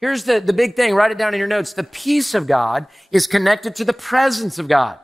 Here's the, the big thing. Write it down in your notes. The peace of God is connected to the presence of God.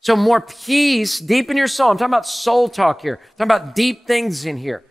So more peace deep in your soul. I'm talking about soul talk here. I'm talking about deep things in here.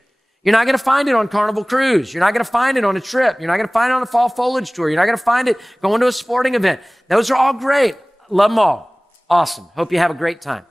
You're not going to find it on Carnival Cruise. You're not going to find it on a trip. You're not going to find it on a fall foliage tour. You're not going to find it going to a sporting event. Those are all great. Love them all. Awesome. Hope you have a great time.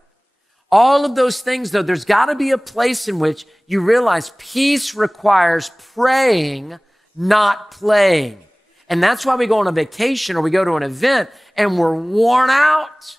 All of those things, though, there's got to be a place in which you realize peace requires praying, not playing. And that's why we go on a vacation or we go to an event and we're worn out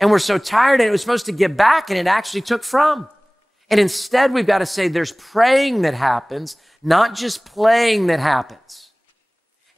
and we're so tired and it was supposed to give back and it actually took from. And instead, we've got to say there's praying that happens, not just playing that happens.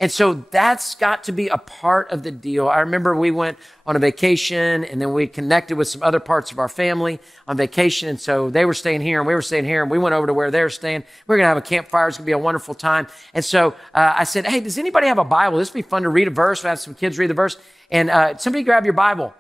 And so that's got to be a part of the deal. I remember we went on a vacation and then we connected with some other parts of our family on vacation. And so they were staying here and we were staying here and we went over to where they're staying. We are going to have a campfire. It's going to be a wonderful time. And so uh, I said, Hey, does anybody have a Bible? This would be fun to read a verse. We have some kids read the verse. And uh, somebody grab your Bible.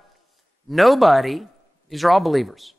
Nobody, these are all believers.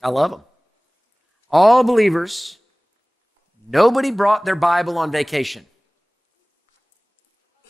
I love them. All believers. Nobody brought their Bible on vacation.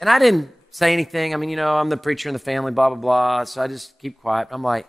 And I didn't say anything. I mean, you know, I'm the preacher in the family, blah, blah, blah. So I just keep quiet. I'm like,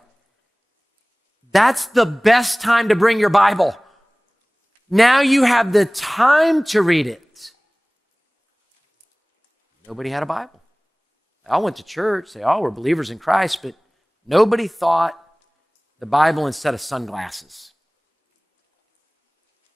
that's the best time to bring your Bible. Now you have the time to read it. Nobody had a Bible. They all went to church. They all were believers in Christ, but nobody thought the Bible instead of sunglasses.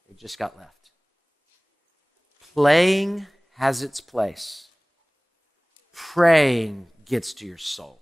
It just got left. Playing has its place praying gets to your soul.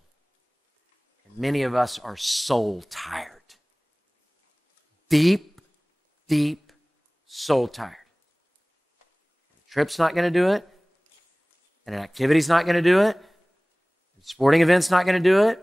And many of us are soul tired. Deep, deep soul tired. A trip's not going to do it, and an activity's not going to do it, and sporting event's not going to do it,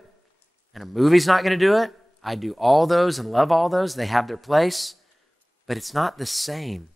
and a movie's not going to do it. I do all those and love all those. They have their place, but it's not the same.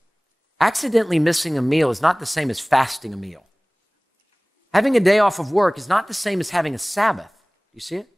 Accidentally missing a meal is not the same as fasting a meal. Having a day off of work is not the same as having a Sabbath. Do you see it?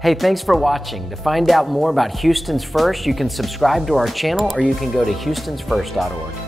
Hey, thanks for watching. To find out more about Houston's First, you can subscribe to our channel or you can go to houstonsfirst.org.